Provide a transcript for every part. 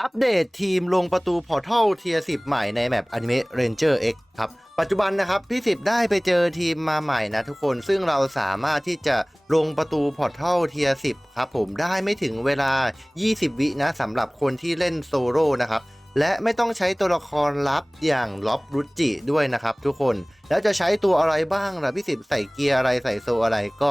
อัปเดตทีมลงประตูพอร์ทัลเทียร์10ใหม่ในแมปอนิเมะเรนเจอร์ X ครับ ปัจจุบันนะครับพี่สิบได้ไปเจอทีมมาใหม่นะทุกคนซึ่งเราสามารถที่จะลงประตูพอร์ทัลเทียร์10ครับผมได้ไม่ถึงเวลา 20 วินะสำหรับคนที่เล่นโซโล่นะครับและไม่ต้องใช้ตัวละครลับอย่างล็อบรุจิด้วยนะครับทุกคน แล้วจะใช้ตัวอะไรบ้างล่ะพี่สิบใส่เกียร์อะไรใส่โซอะไรก็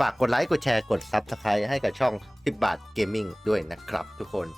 ฝากกดไลค์กดแชร์กด Subscribe ให้กับช่อง 10 บาทเกมมิ่งด้วยนะครับทุกคน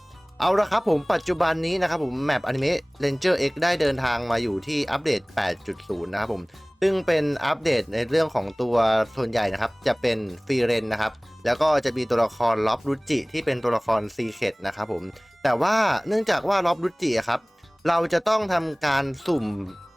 เอาละครับผมปัจจุบันนี้นะครับผมแมปอนิเมะ Ranger X ได้เดินทางมาอยู่ที่อัปเดต 8.0 นะครับผม ซึ่งเป็นอัปเดตในเรื่องของตัวส่วนใหญ่นะครับ จะเป็นฟรีเรนนะครับ แล้วก็จะมีตัวละครล็อบรุจิที่เป็นตัวละครซีเคดนะครับผม แต่ว่าเนื่องจากว่าล็อบรุจิอะครับ เราจะต้องทำการสุ่ม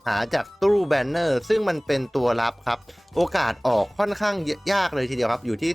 หาจากตู้แบนเนอร์ ซึ่งมันเป็นตัวลับครับ โอกาสออกค่อนข้างยากเลยทีเดียวครับ อยู่ที่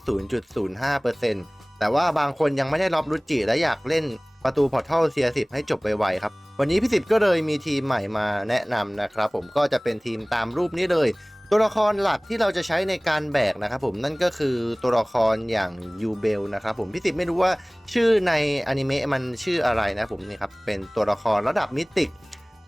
0.05%แต่ว่าบางคนยังไม่ได้ล็อบรุจิและอยากเล่น ประตูพอร์ทัลเซียสิบให้จบไวๆครับ วันนี้พี่สิบก็เลยมีทีมใหม่มาแนะนำนะครับผมก็จะเป็นทีมตามรูปนี้เลย ตัวละครหลักที่เราจะใช้ในการแบกนะครับผมนั่นก็คือตัวละครอย่างยูเบลนะครับผมพี่สิบไม่รู้ว่าชื่อในอนิเมะมันชื่ออะไรนะผมนี่ครับเป็นตัวละครระดับมิติ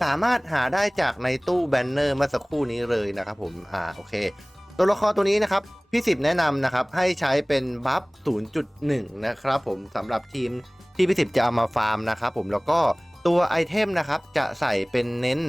สามารถหาได้จากในตู้แบนเนอร์เมื่อสักครู่นี้เลยนะครับผมอ่าโอเค ตัวละครตัวนี้นะครับพี่สิบแนะนำนะครับให้ใช้เป็นบัฟ 0.1 นะครับผมสำหรับทีมที่พี่สิบจะเอามาฟาร์มนะครับผมแล้วก็ตัวไอเทมนะครับจะใส่เป็นเน้น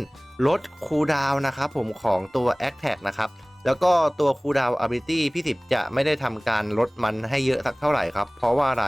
ลดคูดาวนะครับผมของตัว a c t a c นะครับแล้วก็ตัวคูดาวน์ ability พี่สิบจะไม่ได้ทำการลดมันให้เยอะสักเท่าไหร่ครับ เพราะว่าอะไร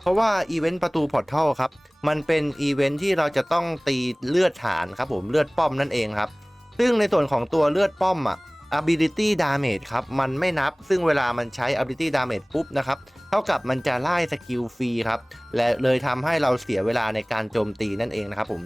เพราะว่าอีเวนต์ประตูพอร์ทัลครับมันเป็นอีเวนต์ที่เราจะต้องตีเลือดฐานครับผมเลือดป้อมนั่นเองครับซึ่งในส่วนของตัวเลือดป้อมอะ ability damage ครับ มันไม่นับ ซึ่งเวลามันใช้ ability damage ปุ๊บนะครับ เท่ากับมันจะไล่สกิลฟรีครับ และเลยทำให้เราเสียเวลาในการโจมตีนั่นเองนะครับผม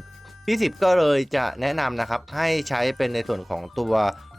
พี่สิบก็เลยจะแนะนำนะครับ ให้ใช้เป็นในส่วนของตัว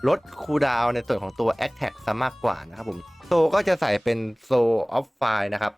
ลดคูลดาวในส่วนของตัว attack ซะมากกว่านะครับผมโซก็จะใส่เป็นโซออฟไฟนะครับ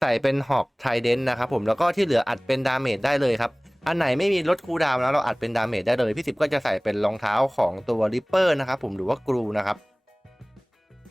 ใส่เป็นหอกไทเดนนะครับผมแล้วก็ที่เหลืออัดเป็นดาเมจได้เลยครับ อันไหนไม่มีลดคูลดาวน์แล้วเราอัดเป็นดาเมจได้เลย พี่สิบก็จะใส่เป็นรองเท้าของตัวริปเปอร์นะครับผมหรือว่ากรูนะครับ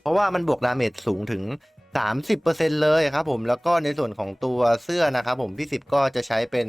เพราะว่ามันบวกดาเมจสูงถึง 30%เลยครับผมแล้วก็ในส่วนของตัวเสื้อนะครับผมพี่สิบก็จะใช้เป็น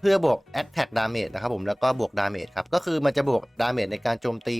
เพื่อบวก Attack Damage นะครับผมแล้วก็บวกดาเมจครับก็คือมันจะบวกดาเมจในการโจมตี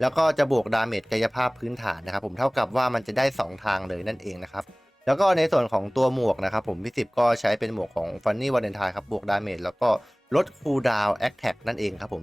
แล้วก็จะบวกดาเมจกายภาพพื้นฐานนะครับผมเท่ากับว่ามันจะได้ 2 ทางเลยนั่นเองนะครับ แล้วก็ในส่วนของตัวหมวกนะครับผมพี่สิบก็ใช้เป็นหมวกของฟันนี่วาเลนไทน์ครับบวกดาเมจแล้วก็ลดคูลดาวแอคแท็กนั่นเองครับผม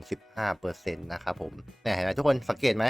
15%นะครับผมเนี่ยเห็นไหมทุกคนสังเกตไหม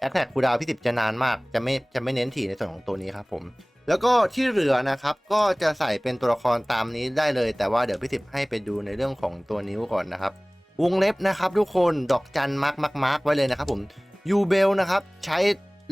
แอคแท็กคูลดาวพี่สิบจะนานมากจะไม่จะไม่เน้นถี่ในส่วนของตัวนี้ครับผม แล้วก็ที่เหลือนะครับก็จะใส่เป็นตัวละครตามนี้ได้เลย แต่ว่าเดี๋ยวพี่สิบให้ไปดูในเรื่องของตัวนิ้วก่อนนะครับวงเล็บนะครับทุกคนดอกจันมาร์กมาร์กมาร์กไว้เลยนะครับผมยูเบลนะครับใช้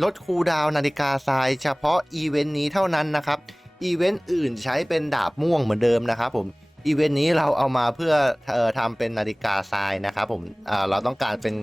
ลดคูลดาวนาฬิกาทรายเฉพาะอีเวนต์นี้เท่านั้นนะครับอีเวนต์อื่นใช้เป็นดาบม่วงเหมือนเดิมนะครับผมอีเวนต์นี้เราเอามาเพื่อเอ่อทำเป็นนาฬิกาทรายนะครับผมอ่าเราต้องการเป็น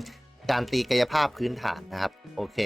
การตีกายภาพพื้นฐานนะครับโอเค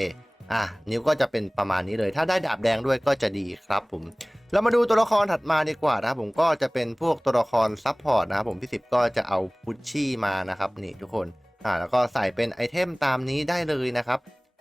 อะนิ้วก็จะเป็นประมาณนี้เลย ถ้าได้ดาบแดงด้วยก็จะดีครับผมเรามาดูตัวละครถัดมาดีกว่านะครับผมก็จะเป็นพวกตัวละครซับพอร์ตนะครับผมพี่สิบก็จะเอาพุชชี่มานะครับนี่ทุกคนอ่าแล้วก็ใส่เป็นไอเทมตามนี้ได้เลยนะครับ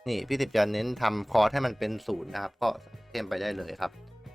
นี่พี่สิบจะเน้นทำคอร์สให้มันเป็นศูนย์นะครับ ก็ใส่ไอเทมไปได้เลยครับ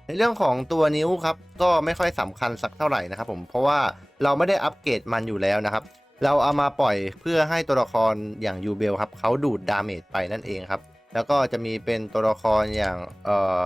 ในเรื่องของตัวนิ้วครับก็ไม่ค่อยสำคัญสักเท่าไหร่นะครับ ผมเพราะว่าเราไม่ได้อัปเกรดมันอยู่แล้วนะครับ เราเอามาปล่อยเพื่อให้ตัวละครอย่างยูเบลครับเขาดูดดาเมจไปนั่นเองครับ แล้วก็จะมีเป็นตัวละครอย่างเอ่อ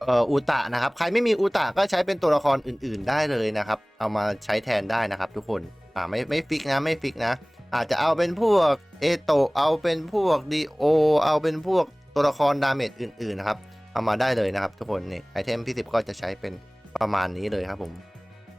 เอ่ออูตะนะครับ ใครไม่มีอูตะก็ใช้เป็นตัวละครอื่น ๆ ได้เลยนะครับ เอามาใช้แทนได้นะครับ ทุกคนอ่าไม่ไม่ฟิกนะไม่ฟิกนะ อาจจะเอาเป็นพวกเอโตะเอาเป็นพวกดีโอเอาเป็นพวกตัวละครดาเมจอื่นๆนะครับเอามาได้เลยนะครับ ทุกคนนี่ไอเทมที่สิบก็จะใช้เป็นประมาณนี้เลยครับผม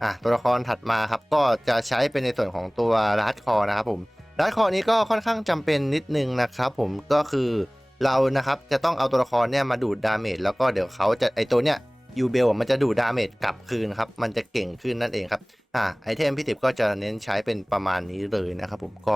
อะตัวละครถัดมาครับก็จะใช้เป็นในส่วนของตัวรัดคอนะครับผมรัดคอนี้ก็ค่อนข้างจำเป็นนิดนึงนะครับผมก็คือเรานะครับจะต้องเอาตัวละครเนี่ยมาดูดดาเมจแล้วก็เดี๋ยวเขาจะไอตัวเนี้ย ยูเบลมันจะดูดดาเมจกลับคืนครับ มันจะเก่งขึ้นนั่นเองครับ อะไอเทมพี่สิบก็จะเน้นใช้เป็นประมาณนี้เลยนะครับผมก็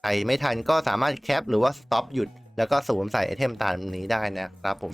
ใครไม่ทันก็สามารถแคปหรือว่าสต็อปหยุด แล้วก็สวมใส่ไอเทมตามนี้ได้นะครับผม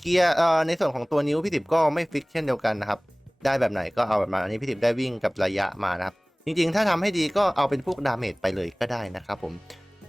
เกียร์เอ่อในส่วนของตัวนิ้วพี่ติบก็ไม่ฟิกเช่นเดียวกันนะครับ ได้แบบไหนก็เอาแบบนั้นอันนี้พี่ติบได้วิ่งกับระยะมานะครับจริงๆ ถ้าทำให้ดีก็เอาเป็นพวกดาเมจไปเลยก็ได้นะครับผม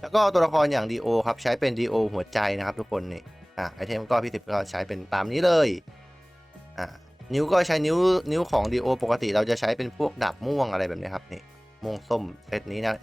แล้วก็ตัวละครอย่างดีโอครับ ใช้เป็นดีโอหัวใจนะครับทุกคนนี่อะไอเทมก็พี่ติบก็ใช้เป็นตามนี้เลย อะนิ้วก็ใช้นิ้วนิ้วของดีโอปกติเราจะใช้เป็นพวกดาบม่วงอะไรแบบนี้ครับนี่ม่วงส้มเซตนี้นะ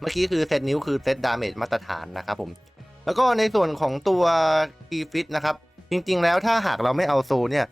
เมื่อกี้คือเซตนิ้วคือเซตดาเมจมาตรฐานนะครับผมแล้วก็ในส่วนของตัวกีฟิตนะครับ จริง ๆ แล้วถ้าหากเราไม่เอาโซเนี่ย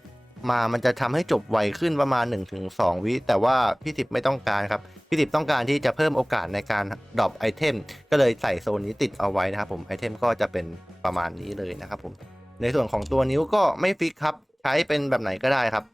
มามันจะทำให้จบไวขึ้นประมาณ 1-2 วิ แต่ว่าพี่สิบไม่ต้องการครับ พี่สิบต้องการที่จะเพิ่มโอกาสในการดรอปไอเทมก็เลยใส่โซนนี้ติดเอาไว้นะครับผมไอเทมก็จะเป็นประมาณนี้เลยนะครับผมในส่วนของตัวนิ้วก็ไม่ฟิกครับ ใช้เป็นแบบไหนก็ได้ครับ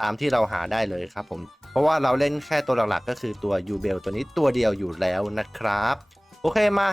ตามที่เราหาได้เลยครับผม เพราะว่าเราเล่นแค่ตัวหลักๆก็คือตัวยูเบลตัวนี้ตัวเดียวอยู่แล้วนะครับ โอเคมา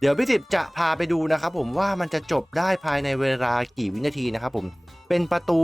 เดี๋ยวพี่สิบจะพาไปดูนะครับผมว่ามันจะจบได้ภายในเวลากี่วินาทีนะครับผมเป็นประตู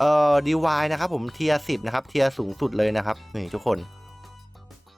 เอ่อดีวายนะครับผมเทียสิบนะครับเทียสูงสุดเลยนะครับนี่ทุกคน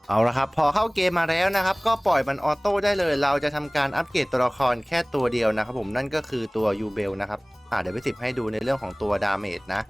เอาละครับพอเข้าเกมมาแล้วนะครับ ก็ปล่อยมันออโต้ได้เลย เราจะทำการอัปเกรดตัวละครแค่ตัวเดียวนะครับผมนั่นก็คือตัวยูเบลนะครับอ่าเดี๋ยวพี่สิบให้ดูในเรื่องของตัวดาเมจนะ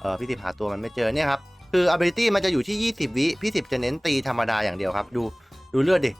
เออพี่สิบหาตัวมันไม่เจอเนี่ยครับคือ ability มันจะอยู่ที่ 20 วิพี่สิบจะเน้นตีธรรมดาอย่างเดียวครับ ดูดูเลือดดิ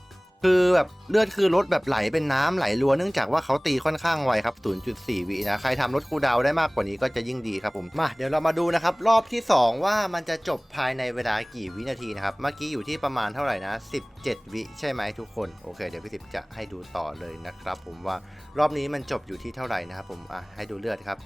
คือแบบเลือดคือลดแบบไหลเป็นน้ำไหลรัวเนื่องจากว่าเขาตีค่อนข้างไวครับ 0.4 วินะใครทำลดคูดาวได้มากกว่านี้ก็จะยิ่งดีครับผมมาเดี๋ยวเรามาดูนะครับรอบที่ 2 ว่ามันจะจบภายในเวลากี่วินาทีนะครับเมื่อกี้อยู่ที่ประมาณเท่าไหร่นะ 17 วิใช่ไหมทุกคนโอเค เดี๋ยวพี่สิบจะให้ดูต่อเลยนะครับ ผมว่ารอบนี้มันจบอยู่ที่เท่าไหร่นะครับผมอะให้ดูเลือดครับ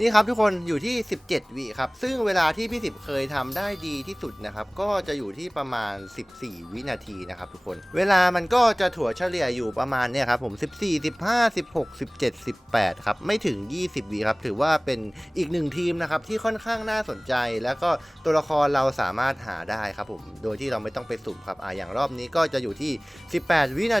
นี่ครับทุกคนอยู่ที่ 17 วิครับ ซึ่งเวลาที่พี่สิบเคยทำได้ดีที่สุดนะครับ ก็จะอยู่ที่ประมาณ 14 วินาทีนะครับทุกคน เวลามันก็จะถั่วเฉลี่ยอยู่ประมาณเนี่ยครับผม 14 15 16 17 18 ครับ ไม่ถึง 20 วิครับ ถือว่าเป็นอีกหนึ่งทีมนะครับ ที่ค่อนข้างน่าสนใจ แล้วก็ตัวละครเราสามารถหาได้ครับผม โดยที่เราไม่ต้องไปสุ่มครับอ่าอย่างรอบนี้ก็จะอยู่ที่ 18 วินา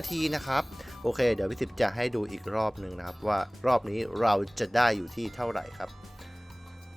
ทีนะครับ โอเค เดี๋ยวพี่สิบจะให้ดูอีกรอบหนึ่งนะครับ ว่ารอบนี้เราจะได้อยู่ที่เท่าไหร่ครับ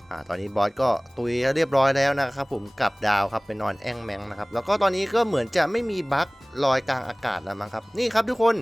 อ่าตอนนี้บอสก็ตุยเรียบร้อยแล้วนะครับผมกลับดาวครับไปนอนแอ่งแมงนะครับแล้วก็ตอนนี้ก็เหมือนจะไม่มีบั๊ก ลอยกลางอากาศแล้วมั้งครับ นี่ครับทุกคน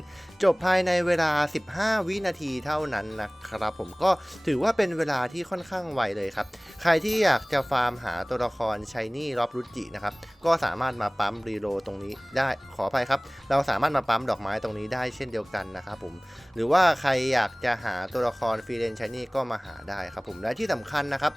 จบภายในเวลา 15 วินาทีเท่านั้นนะครับ ผมก็ถือว่าเป็นเวลาที่ค่อนข้างไวเลยครับ ใครที่อยากจะฟาร์มหาตัวละครชายนี่รอบรุจินะครับ ก็สามารถมาปั๊มรีโลตรงนี้ได้ขออภัยครับ เราสามารถมาปั๊มดอกไม้ตรงนี้ได้เช่นเดียวกันนะครับผม หรือว่าใครอยากจะหาตัวละครฟรีเลนชายนี่ก็มาหาได้ครับผมและที่สำคัญนะครับ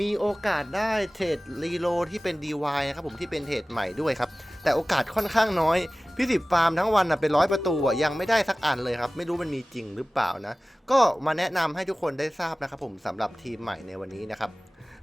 มีโอกาสได้เทรดรีโลที่เป็น DY นะครับผมที่เป็นเทรดใหม่ด้วยครับ แต่โอกาสค่อนข้างน้อย พี่สิบฟาร์มทั้งวันนะเป็นร้อยประตูอะยังไม่ได้สักอันเลยครับ ไม่รู้มันมีจริงหรือเปล่านะ ก็มาแนะนำให้ทุกคนได้ทราบนะครับผมสำหรับทีมใหม่ในวันนี้นะครับ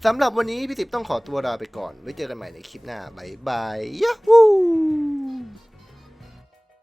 สำหรับวันนี้พี่สิบต้องขอตัวลาไปก่อนไว้เจอกันใหม่ในคลิปหน้าบายบายยาฮู